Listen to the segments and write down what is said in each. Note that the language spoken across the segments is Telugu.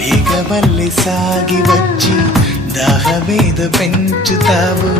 వేగవల్లి సాగి వచ్చి దాహమేద పెంచుతావు.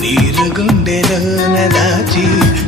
నీరు గుండెలోన దాచి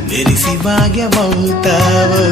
మెరిసి భాగ్యమవుతావు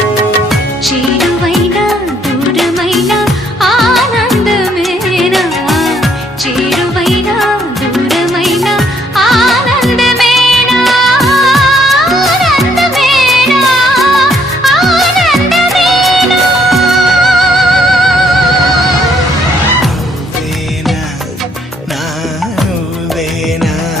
Yeah.